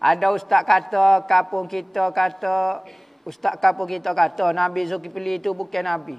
Ada ustaz kata, kampung kita kata, ustaz kampung kita kata, Nabi Zulkifli itu bukan Nabi.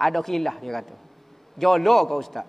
Ada khilaf dia kata. Jolo ke ustaz?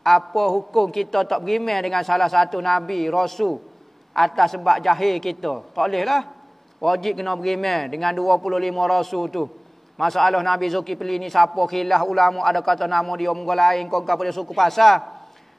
Apa hukum kita tak beriman dengan salah satu Nabi, Rasul, atas sebab jahil kita? Tak boleh lah. Wajib kena beriman dengan 25 Rasul tu. Masalah Nabi Zulkifli ni siapa khilaf ulama ada kata nama dia mungkin lain kau pada suku pasar.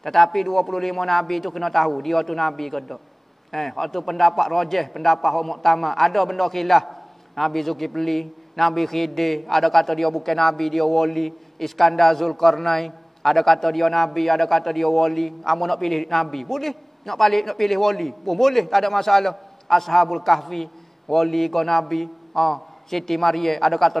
Tetapi 25 Nabi tu kena tahu dia tu Nabi ke tak. Eh, waktu pendapat rojeh, pendapat hak muktamad, ada benda khilaf. Nabi Zulkifli, Nabi Khidir, ada kata dia bukan nabi, dia wali. Iskandar Zulkarnain, ada kata dia nabi, ada kata dia wali. Amu nak pilih nabi, boleh. Nak balik nak pilih wali, pun boleh, tak ada masalah. Ashabul Kahfi, wali ke nabi. Ha, Siti Maria, ada kata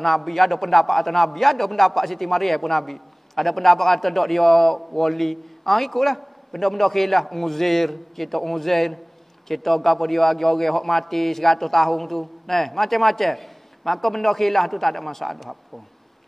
nabi, ada pendapat kata nabi, ada pendapat Siti Maria pun nabi. Ada pendapat kata dia wali. Ah ha, ikutlah. Benda-benda khilaf, Uzair, cerita Uzair, Cerita apa dia lagi orang hok mati 100 tahun tu. Nah, macam-macam. Maka benda khilaf tu tak ada masalah apa.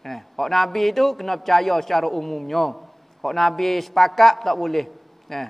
Eh, hok nabi tu kena percaya secara umumnya. Hok nabi sepakat tak boleh. Eh,